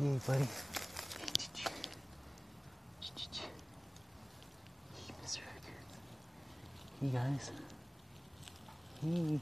Hey, buddy. Hey, Mr. Records. Hey, guys. Hey.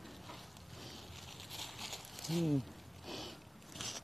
Hey.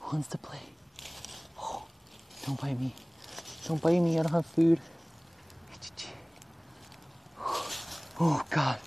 Who wants to play? Oh, don't bite me. Don't bite me. I don't have food. Oh, God.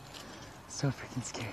So freaking scary.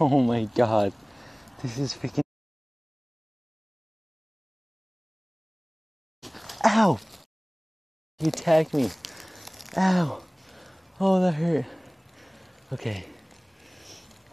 Oh my God. This is freaking. Ow! You attacked me. Ow! Oh, that hurt. Okay.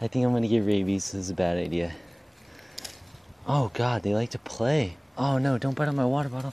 I think I'm gonna get rabies. This is a bad idea. Oh God, they like to play. Oh no, don't bite on my water bottle.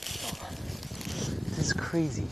This is crazy.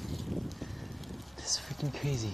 This is freaking crazy.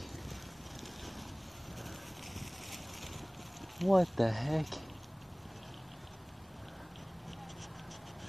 What the heck? This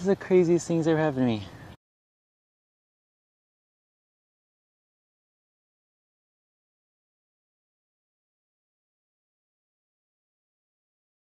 is the craziest things ever happened to me.